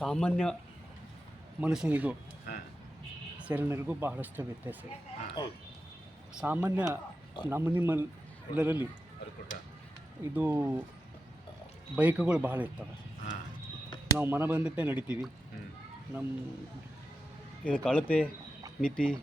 ಸಾಮಾನ್ಯ ಮನುಷ್ಯನಿಗೂ ಹಾಂ. ಶರಣರಿಗೂ ಬಹಳಷ್ಟು ವ್ಯತ್ಯಾಸ ಇದೆ. ಹಾಂ. ಸಾಮಾನ್ಯ ನಮ್ಮ ನಿಮ್ಮ ಎಲ್ಲರಲ್ಲಿ ಇದು ಬೈಕ್ಗಳು ಬಹಳ ಇರ್ತವೆ. ಹಾಂ. ನಾವು ಮನ ಬಂದಂತೆ ನಡಿತೀವಿ. ನಮ್ಮ ಇದಕ್ಕೆ ಅಳತೆ ಮಿತಿ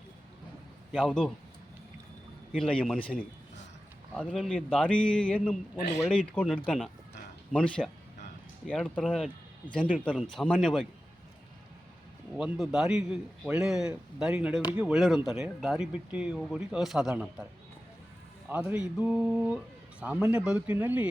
ಯಾವುದೂ ಇಲ್ಲ ಈ ಮನುಷ್ಯನಿಗೆ ಅದರಲ್ಲಿ ದಾರಿ ಏನು ಒಂದು ಒಳ್ಳೆ ಇಟ್ಕೊಂಡು ನಡ್ತಾನ ಮನುಷ್ಯ. ಎರಡು ಥರ ಜನರಿರ್ತಾರೆ ಸಾಮಾನ್ಯವಾಗಿ. ಒಂದು ದಾರಿಗೆ ಒಳ್ಳೆ ದಾರಿಗೆ ನಡೆಯೋರಿಗೆ ಒಳ್ಳೆಯವರು ಅಂತಾರೆ. ದಾರಿ ಬಿಟ್ಟು ಹೋಗೋರಿಗೆ ಅಸಾಧಾರಣ ಅಂತಾರೆ. ಆದರೆ ಇದು ಸಾಮಾನ್ಯ ಬದುಕಿನಲ್ಲಿ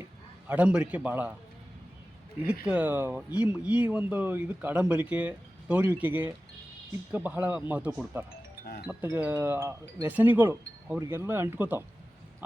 ಆಡಂಬರಿಕೆ ಭಾಳ ಇದಕ್ಕೆ ಈ ಈ ಒಂದು ಇದಕ್ಕೆ ಆಡಂಬರಿಕೆ ತೋರುವಿಕೆಗೆ ಇದಕ್ಕೆ ಬಹಳ ಮಹತ್ವ ಕೊಡ್ತಾರೆ. ಮತ್ತು ವ್ಯಸನಿಗಳು ಅವರಿಗೆಲ್ಲ ಅಂಟ್ಕೋತಾವೆ.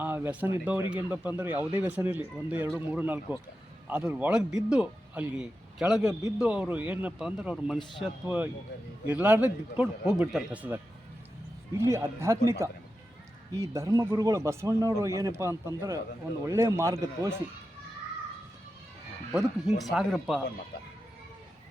ಆ ವ್ಯಸನ ಇದ್ದವರಿಗೆ ಏನಪ್ಪ ಅಂದರೆ ಯಾವುದೇ ವ್ಯಸನ ಇರಲಿ ಒಂದು ಎರಡು ಮೂರು ನಾಲ್ಕು ಅದ್ರ ಒಳಗೆ ಬಿದ್ದು ಅಲ್ಲಿ ಕೆಳಗೆ ಬಿದ್ದು ಅವರು ಏನಪ್ಪ ಅಂದ್ರೆ ಅವ್ರ ಮನುಷ್ಯತ್ವ ಇರಲಾರ್ದೆ ಬಿಟ್ಕೊಂಡು ಹೋಗ್ಬಿಡ್ತಾರೆ ಕಸದಾಗ ಇಲ್ಲಿ ಆಧ್ಯಾತ್ಮಿಕ ಈ ಧರ್ಮಗುರುಗಳು ಬಸವಣ್ಣವರು ಏನಪ್ಪ ಅಂತಂದ್ರೆ ಒಂದು ಒಳ್ಳೆಯ ಮಾರ್ಗ ತೋರಿಸಿ, ಬದುಕು ಹಿಂಗೆ ಸಾಗ್ರಪ್ಪ.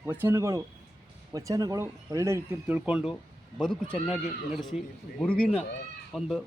ವಚನಗಳು ವಚನಗಳು ಒಳ್ಳೆ ರೀತಿಯಲ್ಲಿ ತಿಳ್ಕೊಂಡು ಬದುಕು ಚೆನ್ನಾಗಿ ನಡೆಸಿ ಗುರುವಿನ ಒಂದು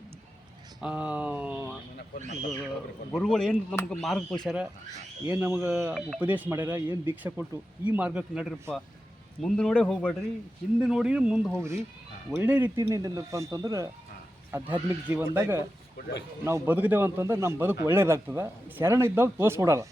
ಗುರುಗಳು ಏನು ನಮ್ಗೆ ಮಾರ್ಗ ತೋರ್ಸ್ಯಾರ ಏನು ನಮಗೆ ಉಪದೇಶ ಮಾಡ್ಯಾರ, ಏನು ದೀಕ್ಷೆ ಕೊಟ್ಟು ಈ ಮಾರ್ಗಕ್ಕೆ ನಡ್ರಪ್ಪ. ಮುಂದೆ ನೋಡೇ ಹೋಗ್ಬೇಡ್ರಿ, ಹಿಂದೆ ನೋಡಿ ಮುಂದೆ ಹೋಗ್ರಿ. ಒಳ್ಳೆ ರೀತಿಯಿಂದ ಏನಪ್ಪ ಅಂತಂದ್ರೆ ಆಧ್ಯಾತ್ಮಿಕ ಜೀವನದಾಗ ನಾವು ಬದುಕಿದೇವು ಅಂತಂದ್ರೆ ನಮ್ಮ ಬದುಕು ಒಳ್ಳೇದಾಗ್ತದೆ. ಶರಣ ಇದ್ದವಾಗ ತೋರಿಸ್ಕೊಡಲ್ಲ.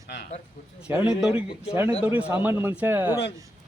ಶರಣ ಇದ್ದವ್ರಿಗೆ ಶರಣ ಇದ್ದವ್ರಿಗೆ ಸಾಮಾನ್ಯ ಮನುಷ್ಯ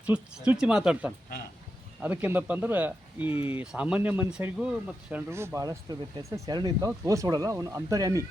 ಚುಚ್ ಚುಚ್ಚಿ ಮಾತಾಡ್ತಾನೆ. ಅದಕ್ಕೆಂದಪ್ಪ ಅಂದ್ರೆ ಈ ಸಾಮಾನ್ಯ ಮನುಷ್ಯರಿಗೂ ಮತ್ತು ಶರಣರಿಗೂ ಭಾಳಷ್ಟು ವ್ಯತ್ಯಾಸ. ಶರಣ ಇದ್ದಾವೆ ತೋರಿಸ್ಬಿಡಲ್ಲ ಅವನು ಅಂತರ್ಯಾಮಿ.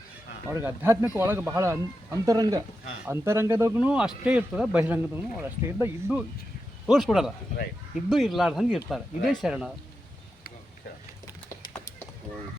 ಅವ್ರಿಗೆ ಆಧ್ಯಾತ್ಮಿಕ ಒಳಗೆ ಬಹಳ ಅನ್ ಅಂತರಂಗ. ಅಂತರಂಗದಾಗೂ ಅಷ್ಟೇ ಇರ್ತದೆ ಬಹಿರಂಗದಾಗೂ ಅವ್ರು ಅಷ್ಟೇ ಇದ್ದ ಇದ್ದು ತೋರಿಸ್ಬಿಡಲ್ಲ. ರೈಟ್ ಇದ್ದು ಇರ್ಲಾರ್ದಂಗೆ ಇರ್ತಾರೆ. ಇದೇ ಶರಣ.